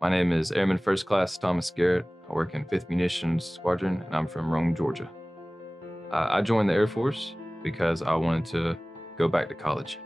My name is Airman First Class Thomas Garrett. I work in 5th Munitions Squadron and I'm from Rome, Georgia. Uh, I joined the Air Force because I wanted to go back to college.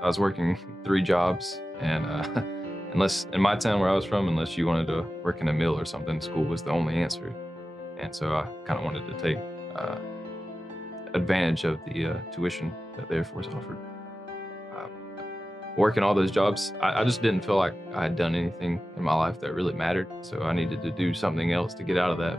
I was working three jobs, and uh, unless in my town where I was from, unless you wanted to work in a mill or something, school was the only answer. And so I kind of wanted to take uh, advantage of the uh, tuition that the Air Force offered. Working all those jobs, I, I just didn't feel like I had done anything in my life that really mattered. So I needed to do something else to get out of that.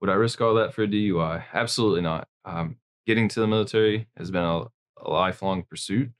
Would I risk all that for a DUI? Absolutely not. Um, getting to the military has been a, a lifelong pursuit.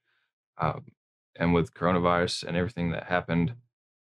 Um, and with coronavirus and everything that happened,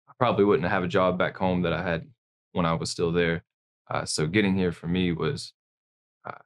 I probably wouldn't have a job back home that I had when I was still there. Uh, so getting here for me was uh,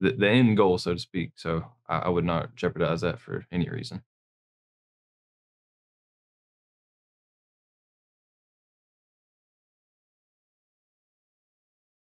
the, the end goal, so to speak. So I, I would not jeopardize that for any reason.